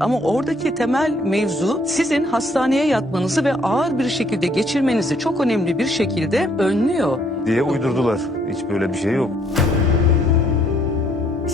Ama oradaki temel mevzu sizin hastaneye yatmanızı ve ağır bir şekilde geçirmenizi çok önemli bir şekilde önlüyor. diye uydurdular. Hiç böyle bir şey yok.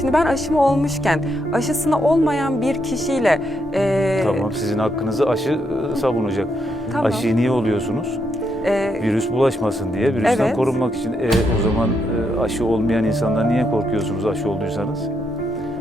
Şimdi ben aşımı olmuşken aşısına olmayan bir kişiyle e, Tamam sizin hakkınızı aşı e, savunacak. Tamam. Aşıyı niye oluyorsunuz? e, Virüs bulaşmasın diye, virüsten Evet. korunmak için. E, o zaman e, aşı olmayan insandan niye korkuyorsunuz aşı olduysanız?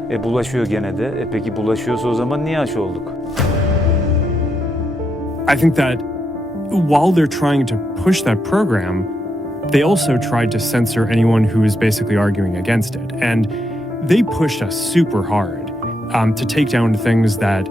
E bulaşıyor gene de. E peki bulaşıyorsa o zaman niye aşı olduk? I think that while they're trying to push that program, they also tried to censor anyone who was basically arguing against it. And they pushed us super hard um, to take down things that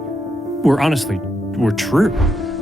were honestly were true.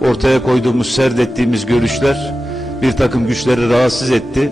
ortaya koyduğumuz, serdettiğimiz görüşler bir takım güçleri rahatsız etti.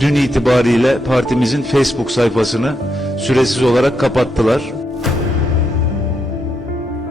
Dün itibariyle partimizin Facebook sayfasını süresiz olarak kapattılar.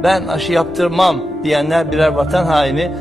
ben aşı yaptırmam diyenler birer vatan haini.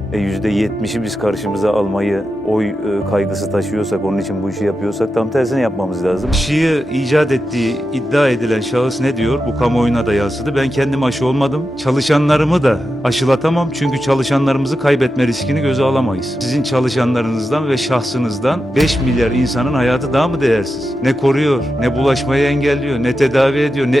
E yüzde yetmişi biz karşımıza almayı oy e, kaygısı taşıyorsak, onun için bu işi yapıyorsak tam tersini yapmamız lazım. Aşıyı icat ettiği iddia edilen şahıs ne diyor? Bu kamuoyuna da yansıdı. Ben kendim aşı olmadım. Çalışanlarımı da aşılatamam. Çünkü çalışanlarımızı kaybetme riskini göze alamayız. Sizin çalışanlarınızdan ve şahsınızdan 5 milyar insanın hayatı daha mı değersiz? Ne koruyor, ne bulaşmayı engelliyor, ne tedavi ediyor, ne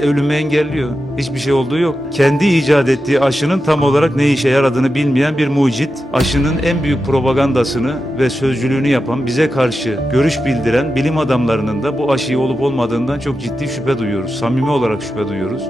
ölümü engelliyor. Hiçbir şey olduğu yok. Kendi icat ettiği aşının tam olarak ne işe yaradığını bilmeyen bir mucit, aşının en büyük propagandasını ve sözcülüğünü yapan, bize karşı görüş bildiren bilim adamlarının da bu aşıyı olup olmadığından çok ciddi şüphe duyuyoruz. Samimi olarak şüphe duyuyoruz.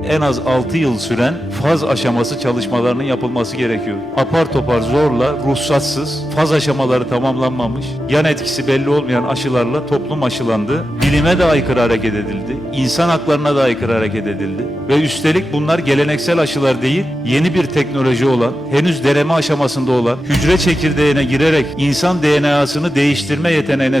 En az 6 yıl süren faz aşaması çalışmalarının yapılması gerekiyor. Apar topar zorla, ruhsatsız, faz aşamaları tamamlanmamış, yan etkisi belli olmayan aşılarla toplum aşılandı. Bilime de aykırı hareket edildi, insan haklarına da aykırı hareket edildi. Ve üstelik bunlar geleneksel aşılar değil, yeni bir teknoloji olan, henüz deneme aşamasında olan, hücre çekirdeğine girerek insan DNA'sını değiştirme yeteneğine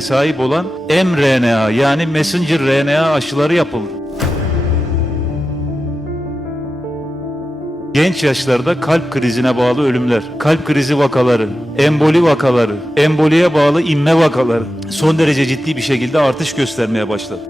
sahip olan mRNA yani messenger RNA aşıları yapıldı. Genç yaşlarda kalp krizine bağlı ölümler, kalp krizi vakaları, emboli vakaları, emboliye bağlı inme vakaları son derece ciddi bir şekilde artış göstermeye başladı.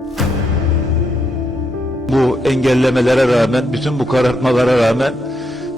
Bu engellemelere rağmen, bütün bu karartmalara rağmen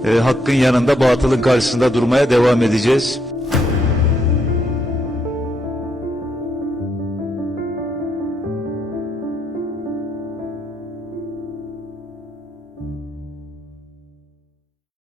e, hakkın yanında batılın karşısında durmaya devam edeceğiz.